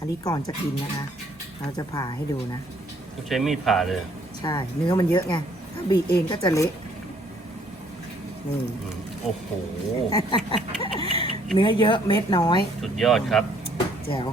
อันนี้ก่อนจะกินนะคะ เราจะผ่าให้ดูนะต้องใช้มีดผ่าเลย ใช่ เนื้อมันเยอะไง ถ้าบีบเองก็จะเละ นี่ อืมโอ้โห เนื้อเยอะเม็ดน้อย สุดยอดครับ แจ๋ว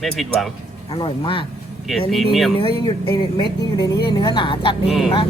ไม่ผิดหวัง อร่อยมากเกรดแล้วพรีนี่เมียม เนื้อยังอยู่ไอเม็ดยังอยู่ในนี้เนื้อหนาจัดนี่อืม เห็นปะ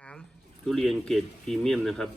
ครับ ทุเรียนเกรดพรีเมียมนะครับ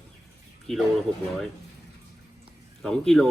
กิโลละหกร้อยสองกิโล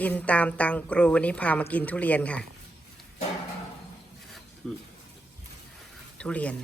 กินตามตังกรูวันนี้พามากินทุเรียนค่ะ อืม ทุเรียน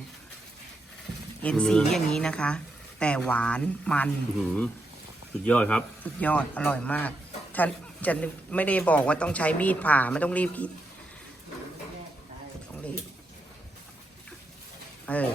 เห็นสีอย่างนี้นะคะ แต่หวานมันอื้อหือสุดยอดครับ สุดยอดอร่อยมาก ฉันฉันไม่ได้บอกว่าต้องใช้มีดผ่าไม่ต้องรีบกินต้องรีบเออ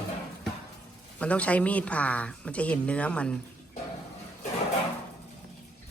มันต้องใช้มีดผ่า มันจะเห็นเนื้อมัน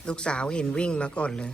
ลูกสาวเห็นวิ่งมาก่อนเลย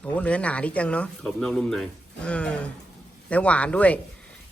โหเนื้อหนาดีจังเนาะขอบนอกนุ่มใน อืม แล้วหวานด้วย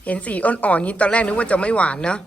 เห็นสีอ่อนๆนี้ตอนแรกนึกว่าจะไม่หวานเนาะ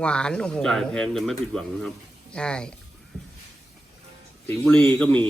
หวาน โอ้โห จ่ายแพงแต่ไม่ผิดหวังนะครับ ใช่ สิงห์บุรีก็มี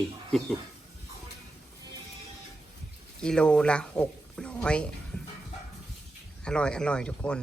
กิโลละหกร้อย อร่อย อร่อยทุกคน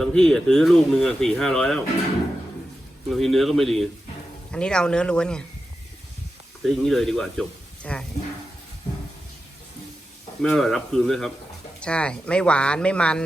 บางที่อะซื้อลูกหนึ่งอะสี่ห้าร้อยแล้วบางทีเนื้อก็ไม่ดีอันนี้เราเนื้อล้วนไงซื้ออย่างนี้เลยดีกว่าจบ ใช่ ไม่อร่อยรับคืนด้วยครับ ใช่ ไม่หวานไม่มัน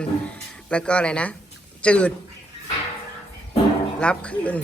แล้วก็อะไรนะ จืด รับคืน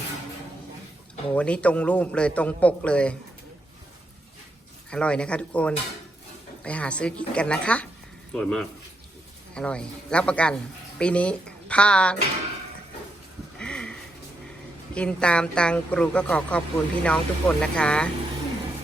โหนี่ตรงรูปเลยตรงปกเลย อร่อยนะคะทุกคน ไปหาซื้อกินกันนะคะ อร่อยมาก อร่อย รับประกัน ปีนี้ ผ่านกินตามตังกรูก็ขอขอบคุณพี่น้องทุกคนนะคะ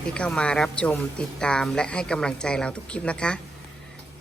ที่เข้ามารับชมติดตามและให้กำลังใจเราทุกคลิปนะคะ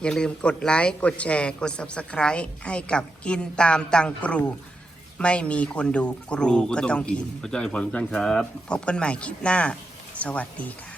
อย่าลืมกดไลค์ กดแชร์ กด Subscribe ให้กับกินตามตังกรู ไม่มีคนดูกรูก็ต้องกินพระเจ้าอวยพรทุกท่านครับ พบกันใหม่คลิปหน้า สวัสดีค่ะ